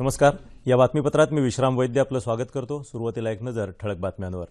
नमस्कार. या बातमीपत्रात मी विश्राम वैद्य आपलं स्वागत करतो. सुरुवातीला एक नजर ठळक बातम्यांवर.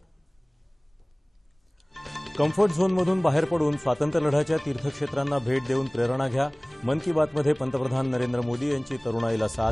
कम्फर्ट झोनमधून बाहेर पडून स्वातंत्र्यलढ्याच्या तीर्थक्षेत्रांना भेट देऊन प्रेरणा घ्या. मन की बातमध्ये पंतप्रधान नरेंद्र मोदी यांची तरुणाईला साथ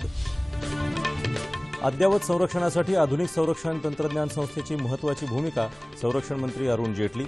अद्ययावत संरक्षणासाठी आधुनिक संरक्षण तंत्रज्ञान संस्थेची महत्वाची भूमिका संरक्षण मंत्री अरुण जेटली.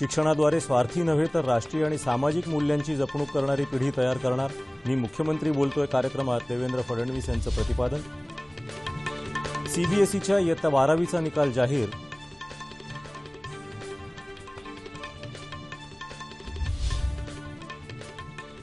शिक्षणाद्वारे स्वार्थी नव्हे तर राष्ट्रीय आणि सामाजिक मूल्यांची जपणूक करणारी पिढी तयार करणार? मी मुख्यमंत्री बोलतोय कार्यक्रमात देवेंद्र फडणवीस यांचं प्रतिपादन. सीबीएसईच्या इयत्ता बारावीचा निकाल जाहीर.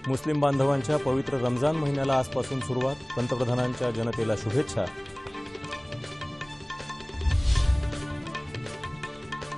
मुस्लिम बांधवांच्या पवित्र रमजान महिन्याला आजपासून सुरुवात. पंतप्रधानांच्या जनतेला शुभेच्छा.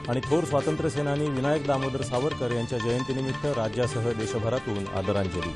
आणि थोर स्वातंत्र्यसेनानी विनायक दामोदर सावरकर यांच्या जयंतीनिमित्त राज्यासह देशभरातून आदरांजली.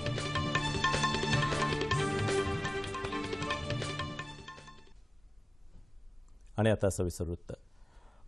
आणि आता सविस्तर वृत्त.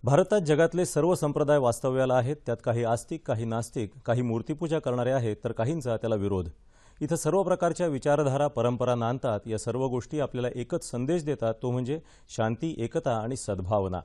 भारतात जगातले सर्व संप्रदाय वास्तव्याला आहेत त्यात काही आस्तिक काही नास्तिक काही मूर्तीपूजा करणारे आहेत तर काहींचा त्याला विरोध. इथं सर्व प्रकारच्या विचारधारा परंपरा नांदतात या सर्व गोष्टी आपल्याला एकच संदेश देतात तो म्हणजे शांती एकता आणि सद्भावना.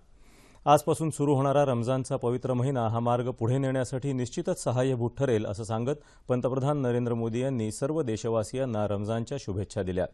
आजपासून सुरू होणारा रमजानचा पवित्र महिना हा मार्ग पुढे नेण्यासाठी निश्चितच सहाय्यभूत ठरेल असं सांगत पंतप्रधान नरेंद्र मोदी यांनी सर्व देशवासियांना रमजानच्या शुभेच्छा दिल्या.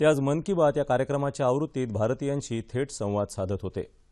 ते आज मन की बात या कार्यक्रमाच्या आवृत्तीत भारतीयांशी थेट संवाद साधत होते.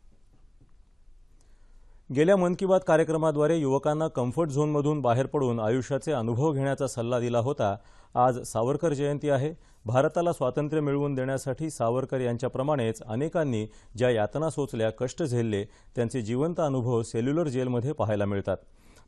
गेल्या मन की बात कार्यक्रमाद्वारे युवकांना कम्फर्ट झोनमधून बाहेर पडून आयुष्याचे अनुभव घेण्याचा सल्ला दिला होता. आज सावरकर जयंती आहे. भारताला स्वातंत्र्य मिळवून देण्यासाठी सावरकर यांच्याप्रमाणेच अनेकांनी ज्या यातना सोचल्या कष्ट झेलले त्यांचे जिवंत अनुभव सेल्युलर जेलमध्ये पाहायला मिळतात.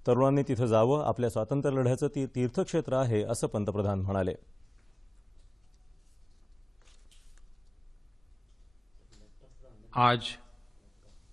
तरुणांनी तिथं जावं आपल्या स्वातंत्र्य लढ्याचं ती तीर्थक्षेत्र आहे असं पंतप्रधान म्हणाले. आज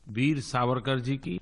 वीर सावरकर जी की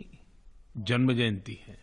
जन्म जयंती है।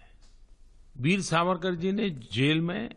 वीर सावरकर जी ने जेल में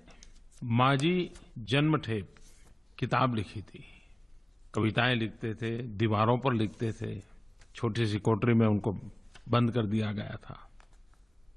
माजी जन्मठेप किताब लिखी थी। कविताएँ लिखते थे, दीवारों पर लिखते थे, छोटी सी कोटरी में उनको बंद कर दिया गया था।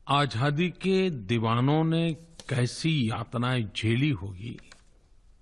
आज़ादी के दीवानों ने कैसी यातनाएँ झेली होगी?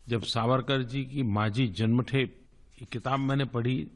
जब सावरकर जी की माजी जन्मठेप ये किताब मैंने पढ़ी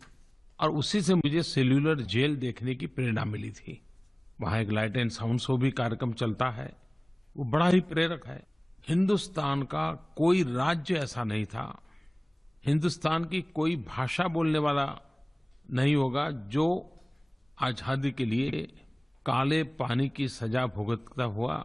और उसी से मुझे सेल्यूलर जेल देखने की प्रेरणा मिली थी। वहाँ एक लाइट एंड साउंड शो भी कार्यक्रम चलता है। वो बड़ा ही प्रेरक है। हिंदुस्तान का कोई राज्य ऐसा नहीं था। हिंदुस्तान की कोई भाषा बोलने वाला नहीं होगा जो आज़ादी के लिए काले पानी की सजा भुगतता हुआ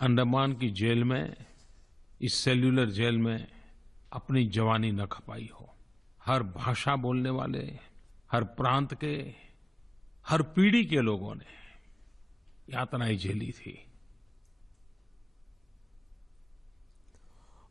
अंडमान की जेल में, इस सेल्यूलर जेल में अपनी जवानी न खपाई हो। हर भाषा बोलने वाले, हर प्रांत के, हर पीढ़ी के लोगों ने यातनाएं झेली थी।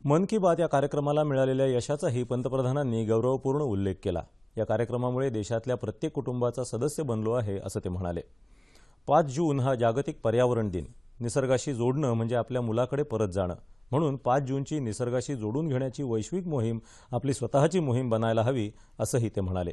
मन की बात या कार्यक्रमाला मिळालेल्या यशाचाही पंतप्रधानांनी गौरवपूर्ण उल्लेख केला. या कार्यक्रमामुळे देशातल्या प्रत्येक कुटुंबाचा सदस्य बनलो आहे असं ते म्हणाले. पाच जून हा जागतिक पर्यावरण दिन. निसर्गाशी जोडणं म्हणजे आपल्या मुलाकडे परत जाणं. म्हणून पाच जूनची निसर्गाशी जोडून घेण्याची वैश्विक मोहीम आपली स्वतःची मोहीम बनायला हवी असंही ते म्हणाले.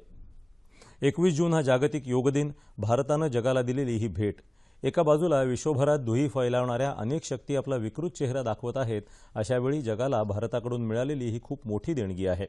एकवीस जून हा जागतिक योग दिन. भारतानं जगाला दिलेली ही भेट. एका बाजूला विश्वभरात दुही फैलावणाऱ्या अनेक शक्ती आपला विकृत चेहरा दाखवत आहेत अशावेळी जगाला भारताकडून मिळालेली ही खूप मोठी देणगी आहे.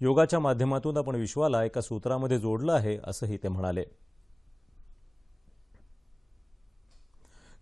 योगाच्या माध्यमातून आपण विश्वाला एका सूत्रामध्ये जोडलं आहे असंही ते म्हणाले.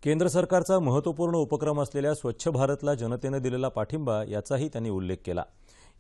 केंद्र सरकारचा महत्त्वपूर्ण उपक्रम असलेल्या स्वच्छ भारतला जनतेनं दिलेला पाठिंबा याचाही त्यांनी उल्लेख केला.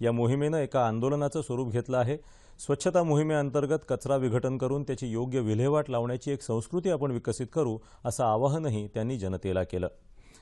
या मोहिमेनं एका आंदोलनाचं स्वरूप घेतलं आहे. स्वच्छता मोहिमेअंतर्गत कचरा विघटन करून त्याची योग्य विल्हेवाट लावण्याची एक संस्कृती आपण विकसित करू असं आवाहनही त्यांनी जनतेला केलं.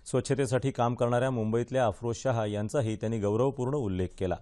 स्वच्छतेसाठी काम करणाऱ्या मुंबईतल्या अफरोज शहा यांचाही त्यांनी गौरवपूर्ण उल्लेख केला.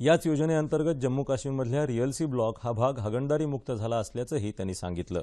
याच योजनेअंतर्गत जम्मू काश्मीरमधल्या रिअलसी ब्लॉक हा भाग हागणदारी मुक्त झाला असल्याचंही त्यांनी सांगितलं.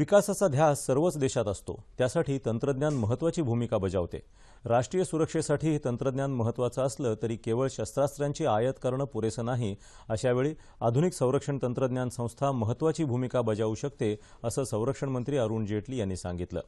विकासाचा ध्यास सर्वच देशात असतो. त्यासाठी तंत्रज्ञान महत्त्वाची भूमिका बजावते. राष्ट्रीय सुरक्षेसाठी हे तंत्रज्ञान महत्त्वाचं असलं तरी केवळ शस्त्रास्त्रांची आयात करणं पुरेसं नाही अशावेळी आधुनिक संरक्षण तंत्रज्ञान संस्था महत्त्वाची भूमिका बजावू शकते असं संरक्षण मंत्री अरुण जेटली यांनी सांगितलं.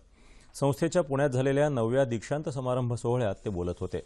संस्थेच्या पुण्यात झालेल्या नवव्या दीक्षांत समारंभ सोहळ्यात ते बोलत होते.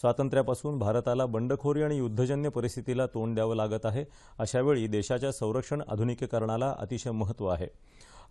स्वातंत्र्यापासून भारताला बंडखोरी आणि युद्धजन्य परिस्थितीला तोंड द्यावं लागत आहे अशावेळी देशाच्या संरक्षण आधुनिकीकरणाला अतिशय महत्त्व आहे.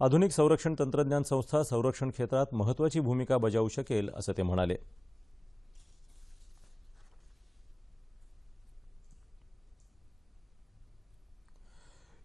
आधुनिक संरक्षण तंत्रज्ञान संस्था संरक्षण क्षेत्रात महत्त्वाची भूमिका बजावू शकेल असं ते म्हणाले.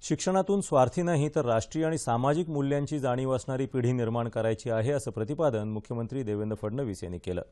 शिक्षणातून स्वार्थी नाही तर राष्ट्रीय आणि सामाजिक मूल्यांची जाणीव असणारी पिढी निर्माण करायची आहे असं प्रतिपादन मुख्यमंत्री देवेंद्र फडणवीस यांनी केलं.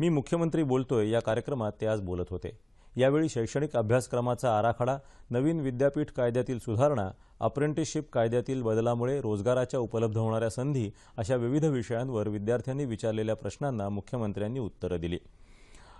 मी मुख्यमंत्री बोलतोय या कार्यक्रमात ते आज बोलत होते. यावेळी शैक्षणिक अभ्यासक्रमाचा आराखडा नवीन विद्यापीठ कायद्यातील सुधारणा अप्रेंटिसशिप कायद्यातील बदलामुळे रोजगाराच्या उपलब्ध होणाऱ्या संधी अशा विविध विषयांवर विद्यार्थ्यांनी विचारलेल्या प्रश्नांना मुख्यमंत्र्यांनी उत्तरं दिली.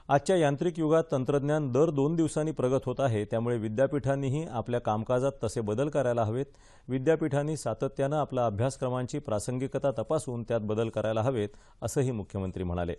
आजच्या यांत्रिक युगात तंत्रज्ञान दर दोन दिवसांनी प्रगत होत आहे त्यामुळे विद्यापीठांनीही आपल्या कामकाजात तसे बदल करायला हवेत. विद्यापीठांनी सातत्यानं आपल्या अभ्यासक्रमांची प्रासंगिकता तपासून त्यात बदल करायला हवेत असंही मुख्यमंत्री म्हणाले.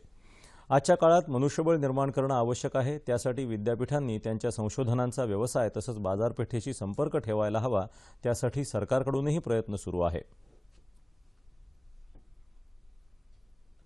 आजच्या काळात मनुष्यबळ निर्माण करणं आवश्यक आहे. त्यासाठी विद्यापीठांनी त्यांच्या संशोधनांचा व्यवसाय तसंच बाजारपेठेशी संपर्क ठेवायला हवा. त्यासाठी सरकारकडूनही प्रयत्न सुरू आहे.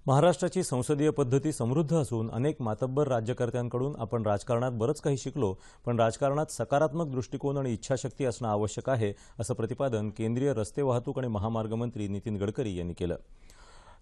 महाराष्ट्राची संसदीय पद्धती समृद्ध असून अनेक मातब्बर राज्यकर्त्यांकडून आपण राजकारणात बरंच काही शिकलो पण राजकारणात सकारात्मक दृष्टिकोन आणि इच्छाशक्ती असणं आवश्यक आहे असं प्रतिपादन केंद्रीय रस्ते वाहतूक आणि महामार्ग मंत्री नितीन गडकरी यांनी केलं.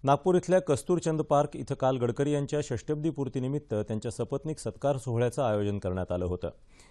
नागपूर इथल्या कस्तूरचंद पार्क इथं काल गडकरी यांच्या षष्टब्दी पूर्तीनिमित्त त्यांच्या सपत्नीक सत्कार सोहळ्याचं आयोजन करण्यात आलं होतं.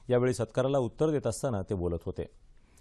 यावेळी सत्काराला उत्तर देत असताना ते बोलत होते.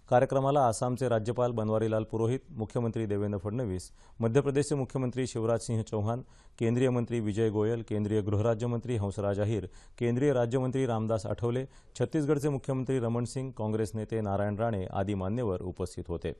कार्यक्रमाला आसामचे राज्यपाल बनवारीलाल पुरोहित मुख्यमंत्री देवेंद्र फडणवीस मध्य प्रदेशचे मुख्यमंत्री शिवराजसिंह चौहान केंद्रीय मंत्री विजय गोयल केंद्रीय गृहराज्यमंत्री हंसराज अहिर केंद्रीय राज्यमंत्री रामदास आठवले छत्तीसगडचे मुख्यमंत्री रमण सिंग काँग्रेस नेते नारायण राणे आदी मान्यवर उपस्थित होते.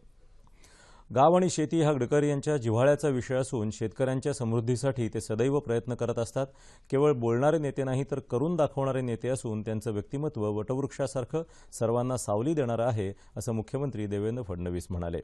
गाव आणि शेती हा गडकरी यांच्या जिव्हाळ्याचा विषय असून शेतकऱ्यांच्या समृद्धीसाठी ते सदैव प्रयत्न करत असतात. केवळ बोलणारे नेते नाही तर करून दाखवणारे नेते असून त्यांचं व्यक्तिमत्व वटवृक्षासारखं सर्वांना सावली देणारं आहे असं मुख्यमंत्री देवेंद्र फडणवीस म्हणाले.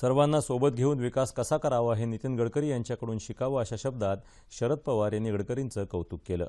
सर्वांना सोबत घेऊन विकास कसा करावा हे नितीन गडकरी यांच्याकडून शिकावं अशा शब्दात शरद पवार यांनी गडकरींचं कौतुक केलं.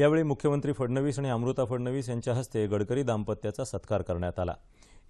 यावेळी मुख्यमंत्री फडणवीस आणि अमृता फडणवीस यांच्या हस्ते गडकरी दाम्पत्याचा सत्कार करण्यात आला.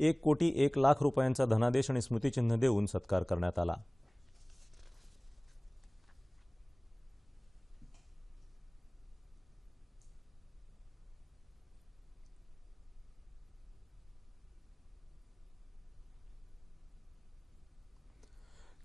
एक कोटी एक लाख रुपयांचा धनादेश आणि स्मृतिचिन्ह देऊन सत्कार करण्यात आला.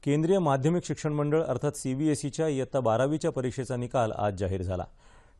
केंद्रीय माध्यमिक शिक्षण मंडळ अर्थात सीबीएसईच्या इयत्ता बारावीच्या परीक्षेचा निकाल आज जाहीर झाला.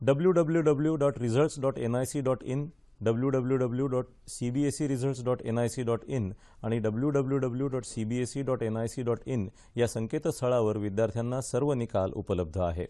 W W W dot results dot N I C dot in W W W dot C B S E results dot N I C dot in आणि W W W dot C B S E dot N I C dot in या संकेतस्थळावर विद्यार्थ्यांना सर्व निकाल उपलब्ध आहे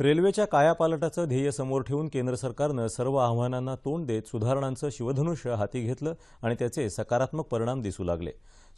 रेल्वेच्या कायापालटाचं ध्येय समोर ठेवून केंद्र सरकारनं सर्व आव्हानांना तोंड देत सुधारणांचं शिवधनुष्य हाती घेतलं आणि त्याचे सकारात्मक परिणाम दिसू लागले.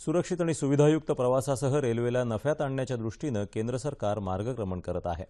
सुरक्षित आणि सुविधायुक्त प्रवासासह रेल्वेला नफ्यात आणण्याच्या दृष्टीनं केंद्र सरकार मार्गक्रमण करत आहे.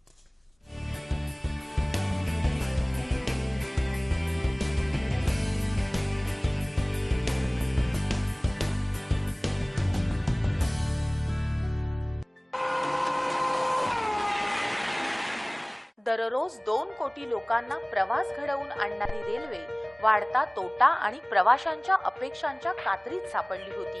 दररोज दोन कोटी लोकांना प्रवास घडवून आणणारी रेल्वे वाढता तोटा आणि प्रवाशांच्या अपेक्षांच्या कात्रीत सापडली होती.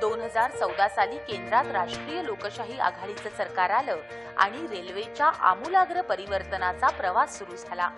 दोन हजार चौदा साली केंद्रात राष्ट्रीय लोकशाही आघाडीचं सरकार आलं आणि रेल्वेच्या आमूलाग्र परिवर्तनाचा प्रवास सुरू झाला.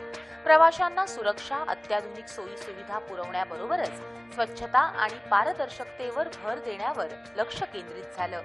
प्रवाशांना सुरक्षा अत्याधुनिक सोयी सुविधा पुरवण्याबरोबरच स्वच्छता आणि पारदर्शकतेवर भर देण्यावर लक्ष केंद्रित झालं.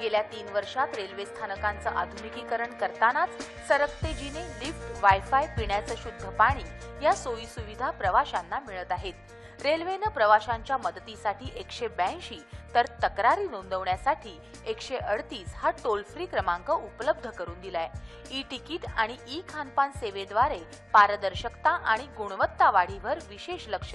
गेल्या तीन वर्षात रेल्वे स्थानकांचं आधुनिकीकरण करतानाच सरकतेजीने लिफ्ट वायफाय पिण्याचं शुद्ध पाणी या सोयी सुविधा प्रवाशांना मिळत आहेत. रेल्वेनं प्रवाशांच्या मदतीसाठी एकशे ब्याऐंशी तर तक्रारी नोंदवण्यासाठी एकशे अडतीस हा टोल फ्री क्रमांक उपलब्ध करून दिलाय. ई तिकीट आणि ई खानपान सेवेद्वारे पारदर्शकता आणि गुणवत्ता वाढीवर विशेष लक्ष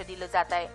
दिलं जात आहे.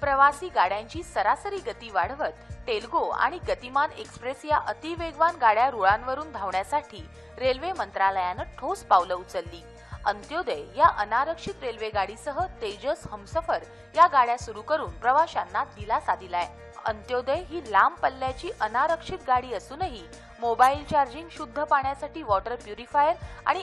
प्रवासी गाड्यांची सरासरी गती वाढवत तेलगो आणि गतिमान एक्सप्रेस या अतिवेगवान गाड्या रुळांवरून धावण्यासाठी रेल्वे मंत्रालयानं ठोस पावलं उचलली. अंत्योदय या अनारक्षित रेल्वे गाडीसह तेजस हमसफर या गाड्या सुरू करून प्रवाशांना दिलासा दिलाय. अंत्योदय ही लांब पल्ल्याची अनारक्षित गाडी असूनही मोबाईल चार्जिंग शुद्ध पाण्यासाठी वॉटर प्युरिफायर आणि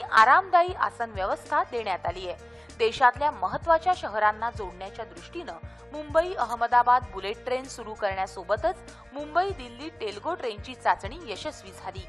आरामदायी आसन व्यवस्था देण्यात आली आहे. देशातल्या महत्त्वाच्या शहरांना जोडण्याच्या दृष्टीनं मुंबई अहमदाबाद बुलेट ट्रेन सुरू करण्यासोबतच मुंबई दिल्ली टेल्गो ट्रेनची चाचणी यशस्वी झाली.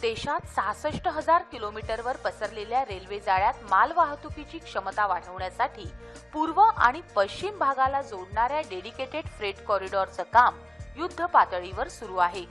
देशात सहासष्ट हजार किलोमीटरवर पसरलेल्या रेल्वे जाळ्यात मालवाहतुकीची क्षमता वाढवण्यासाठी पूर्व आणि पश्चिम भागाला जोडणाऱ्या डेडिकेटेड फ्रेट कॉरिडॉरचं काम युद्ध पातळीवर सुरू आहे.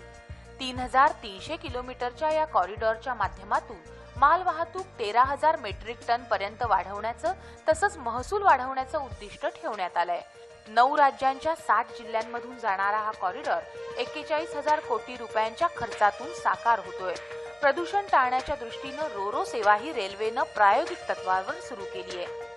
तीन हजार तीनशे किलोमीटरच्या या कॉरिडॉरच्या माध्यमातून मालवाहतूक तेरा हजार मेट्रिक टन पर्यंत वाढवण्याचं तसंच महसूल वाढवण्याचं उद्दिष्ट ठेवण्यात आलंय. नऊ राज्यांच्या साठ जिल्ह्यांमधून जाणारा हा कॉरिडॉर एक्केचाळीस हजार कोटी रुपयांच्या खर्चातून साकार होतोय. प्रदूषण टाळण्याच्या दृष्टीनं रोरो सेवा ही रेल्वेनं प्रायोगिक तत्वावर सुरू केली आहे.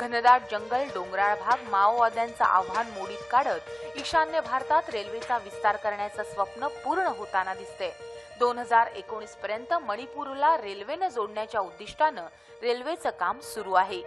घनदाट जंगल डोंगराळ भाग माओवाद्यांचं आव्हान मोडीत काढत ईशान्य भारतात रेल्वेचा विस्तार करण्याचं स्वप्न पूर्ण होताना दिसते दोन हजार एकोणीस पर्यंत मणिपूरला रेल्वेनं जोडण्याच्या उद्दिष्टानं रेल्वेचं काम सुरू आहे.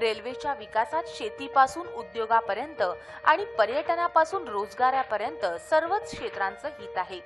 रेल्वेच्या विकासात शेतीपासून उद्योगापर्यंत आणि पर्यटनापासून रोजगारापर्यंत सर्वच क्षेत्रांचं हित आहे.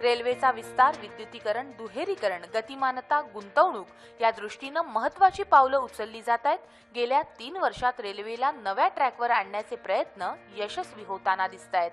रेल्वेचा विस्तार विद्युतीकरण दुहेरीकरण गतिमानता गुंतवणूक या दृष्टीनं महत्वाची पावलं उचलली जात आहेत. गेल्या तीन वर्षात रेल्वेला नव्या ट्रॅकवर आणण्याचे प्रयत्न यशस्वी होताना दिसत आहेत.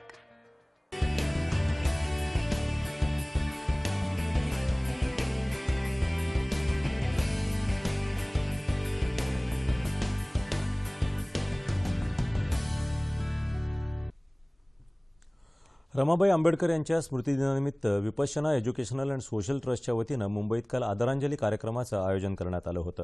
रमाबाई आंबेडकर यांच्या स्मृतिदिनानिमित्त विपश्यना एज्युकेशनल अँड सोशल ट्रस्टच्या वतीनं मुंबईत काल आदरांजली कार्यक्रमाचं आयोजन करण्यात आलं होतं.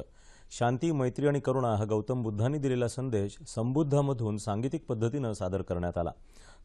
शांती मैत्री आणि करुणा हा गौतम बुद्धांनी दिलेला संदेश संबुद्धामधून सांगीतिक पद्धतीनं सादर करण्यात आला.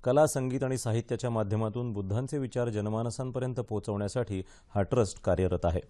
कला संगीत आणि साहित्याच्या माध्यमातून बुद्धांचे विचार जनमानसांपर्यंत पोहोचवण्यासाठी हा ट्रस्ट कार्यरत आहे.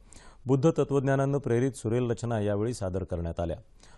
बुद्ध तत्वज्ञानानं प्रेरित सुरेल रचना यावेळी सादर करण्यात आल्या.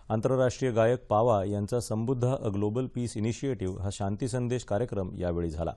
आंतरराष्ट्रीय गायक पावा यांचा Sambuddha a global peace initiative हा शांती संदेश कार्यक्रम यावेळी झाला.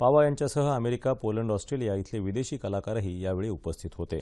पावा यांच्यासह अमेरिका पोलंड ऑस्ट्रेलिया इथले विदेशी कलाकारही यावेळी उपस्थित होते.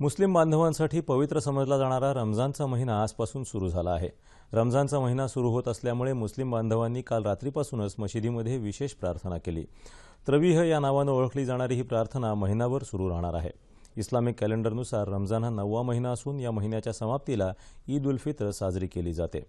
मुस्लिम बांधवांसाठी पवित्र समजला जाणारा रमजानचा महिना आजपासून सुरू झाला आहे. रमजानचा महिना सुरू होत असल्यामुळे मुस्लिम बांधवांनी काल रात्रीपासूनच मशिदीमध्ये विशेष प्रार्थना केली. त्रविह या नावानं ओळखली जाणारी ही प्रार्थना महिनाभर सुरू राहणार आहे. इस्लामिक कॅलेंडरनुसार रमजान हा नववा महिना असून या महिन्याच्या समाप्तीला ईद उल फित्र साजरी केली जाते.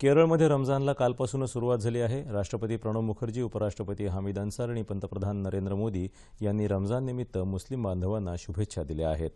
केरळमध्ये रमजानला कालपासूनच सुरुवात झाली आहे. राष्ट्रपती प्रणव मुखर्जी उपराष्ट्रपती हामिद अन्सार आणि पंतप्रधान नरेंद्र मोदी यांनी रमजाननिमित्त मुस्लिम बांधवांना शुभेच्छा दिल्या आहेत.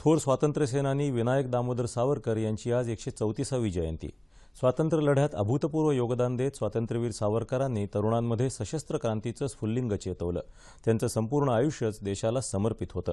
थोर स्वातंत्र्यसेनानी विनायक दामोदर सावरकर यांची आज एकशे चौतीसावी जयंती. स्वातंत्र्य लढ्यात अभूतपूर्व योगदान देत स्वातंत्र्यवीर सावरकरांनी तरुणांमध्ये सशस्त्र क्रांतीचं स्फुल्लिंग चेतवलं. त्यांचं संपूर्ण आयुष्यच देशाला समर्पित होतं.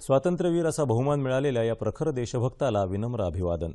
स्वातंत्र्यवीर असा बहुमान मिळालेल्या या प्रखर देशभक्ताला विनम्र अभिवादन.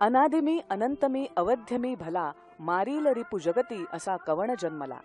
अनादिमी अनंतमी अवध्यमी भला मारील रिपू जगती असा कवण जन्मला.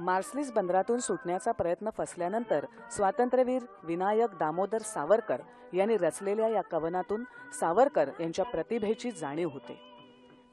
मार्सलीस बंदरातून सुटण्याचा प्रयत्न फसल्यानंतर स्वातंत्र्यवीर विनायक दामोदर सावरकर यांनी रचलेल्या या कवनातून सावरकर यांच्या प्रतिभेची जाणीव होते.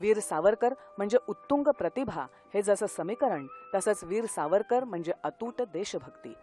वीर सावरकर म्हणजे उत्तुंग प्रतिभा हे जसं समीकरण तसंच वीर सावरकर म्हणजे अतूट देशभक्ती.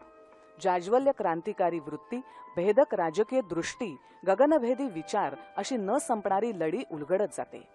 जाज्वल्य क्रांतिकारी वृत्ती भेदक राजकीय दृष्टी गगनभेदी विचार अशी न संपणारी लढी उलगडत जाते.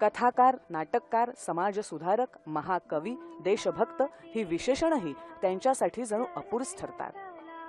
कथाकार नाटककार समाजसुधारक महाकवी देशभक्त ही विशेषणही त्यांच्यासाठी जणू अपुरीच ठरतात.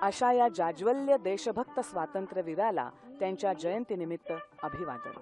अशा या जाज्वल्य देशभक्त स्वातंत्र्यवीराला त्यांच्या जयंतीनिमित्त अभिवादन.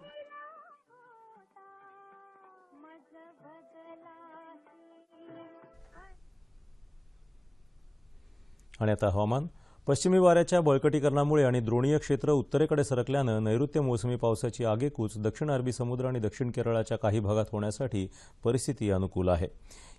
आणि आता हवामान. पश्चिमी वाऱ्याच्या बळकटीकरणामुळे आणि द्रोणीय क्षेत्र उत्तरेकडे सरकल्यानं नैऋत्य मोसमी पावसाची आगेकूच दक्षिण अरबी समुद्र आणि दक्षिण केरळाच्या काही भागात होण्यासाठी परिस्थिती अनुकूल आहे.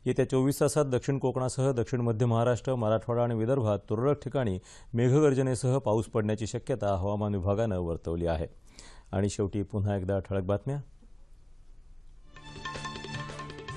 येत्या चोवीस तासात दक्षिण कोकणासह दक्षिण मध्य महाराष्ट्र मराठवाडा आणि विदर्भात तुरळक ठिकाणी मेघगर्जनेसह पाऊस पडण्याची शक्यता हवामान विभागानं वर्तवली आहे. आणि शेवटी पुन्हा एकदा ठळक बातम्या.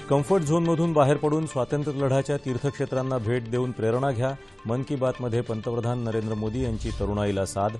कम्फर्ट झोनमधून बाहेर पडून स्वातंत्र्य लढ्याच्या तीर्थक्षेत्रांना भेट देऊन प्रेरणा घ्या. मन की बातमध्ये पंतप्रधान नरेंद्र मोदी यांची तरुणाईला साद.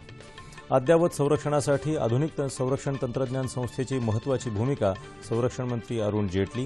अद्ययावत संरक्षणासाठी आधुनिक त- संरक्षण तंत्रज्ञान संस्थेची महत्त्वाची भूमिका संरक्षण मंत्री अरुण जेटली.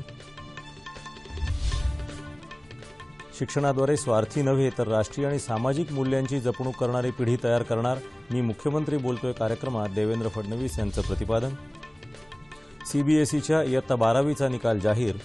शिक्षणाद्वारे स्वार्थी नव्हे तर राष्ट्रीय आणि सामाजिक मूल्यांची जपणूक करणारी पिढी तयार करणार मी मुख्यमंत्री बोलतोय कार्यक्रमात देवेंद्र फडणवीस यांचं प्रतिपादन. सीबीएसईच्या इयत्ता बारावीचा निकाल जाहीर.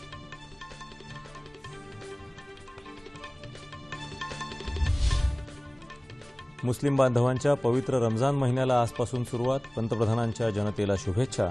मुस्लिम बांधवांच्या पवित्र रमजान महिन्याला आजपासून सुरुवात. पंतप्रधानांच्या जनतेला शुभेच्छा.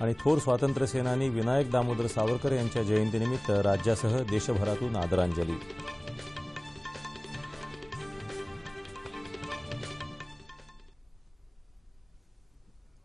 आणि थोर स्वातंत्र्यसेनानी विनायक दामोदर सावरकर यांच्या जयंतीनिमित्त राज्यासह देशभरातून आदरांजली.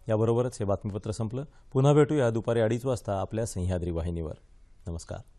याबरोबरच हे बातमीपत्र संपलं. पुन्हा भेटूया दुपारी अडीच वाजता आपल्या सह्याद्री वाहिनीवर. नमस्कार.